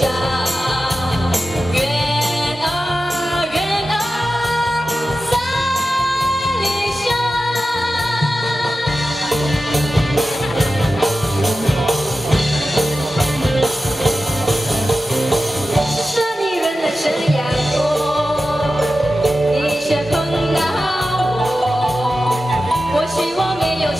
shine.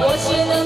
我只能